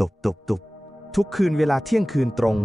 ตุบตุบตุบทุกคืนเวลาเที่ยงคืนตรง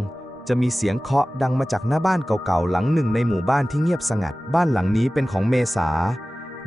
จะมีเสียงเคาะดังมาจากหน้าบ้านเก่าๆ หลังหนึ่งในหมู่บ้านที่เงียบสงัด บ้านหลังนี้เป็นของเมษา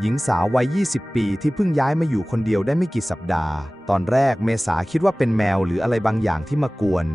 หญิงสาววัย 20 ปีที่เพิ่งย้ายมาอยู่คนเดียวได้ไม่กี่สัปดาห์ ตอนแรกเมษาคิดว่าเป็นแมวหรืออะไรบางอย่างที่มากวน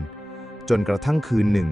จนกระทั่งคืนหนึ่ง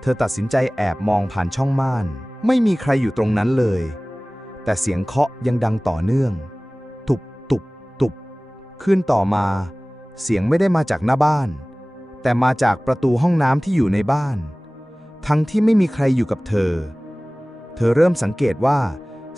เธอตัดสินใจแอบมองผ่านช่องม่าน ไม่มีใครอยู่ตรงนั้นเลย แต่เสียงเคาะยังดังต่อเนื่อง ตุบตุบตุบคืนต่อมา เสียงไม่ได้มาจากหน้าบ้าน แต่มาจากประตูห้องน้ำที่อยู่ในบ้าน ทั้งที่ไม่มีใครอยู่กับเธอ เธอเริ่มสังเกตว่า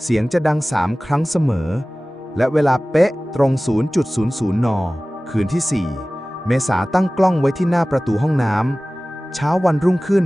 เสียงจะดังสามครั้งเสมอ และเวลาเป๊ะตรง 0.00 น คืนที่ 4 เมษาตั้งกล้องไว้ที่หน้าประตูห้องน้ำเช้าวันรุ่งขึ้น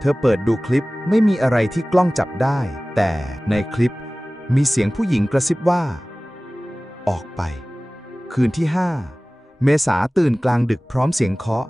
เธอเปิดดูคลิปไม่มีอะไรที่กล้องจับได้ แต่ในคลิปมีเสียงผู้หญิงกระซิบว่า ออกไป คืนที่ 5 เมษาตื่นกลางดึกพร้อมเสียงเคาะ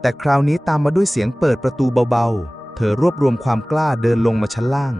แต่คราวนี้ตามมาด้วยเสียงเปิดประตูเบาๆ เธอรวบรวมความกล้าเดินลงมาชั้นล่าง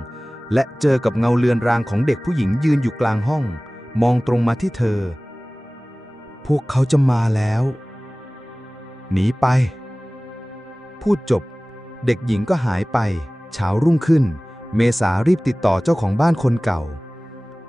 และเจอกับเงาเลือนรางของเด็กผู้หญิงยืนอยู่กลางห้อง มองตรงมาที่เธอ พวกเขาจะมาแล้ว หนีไป พูดจบ เด็กหญิงก็หายไป เช้ารุ่งขึ้น เมษารีบติดต่อเจ้าของบ้านคนเก่า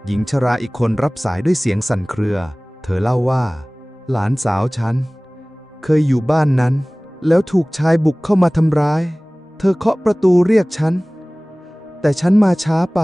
หญิงชราอีกคนรับสายด้วยเสียงสั่นเครือ เธอเล่าว่า หลานสาวฉัน เคยอยู่บ้านนั้น แล้วถูกชายบุกเข้ามาทำร้าย เธอเคาะประตูเรียกฉัน แต่ฉันมาช้าไป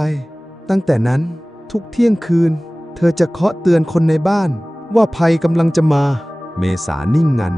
ตั้งแต่นั้นทุกเที่ยงคืน เธอจะเคาะเตือนคนในบ้าน ว่าภัยกำลังจะมา เมษานิ่งงัน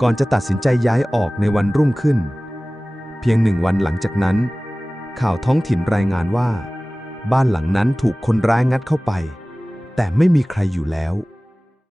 ก่อนจะตัดสินใจย้ายออกในวันรุ่งขึ้น เพียงหนึ่งวันหลังจากนั้น ข่าวท้องถิ่นรายงานว่า บ้านหลังนั้นถูกคนร้ายงัดเข้าไป แต่ไม่มีใครอยู่แล้ว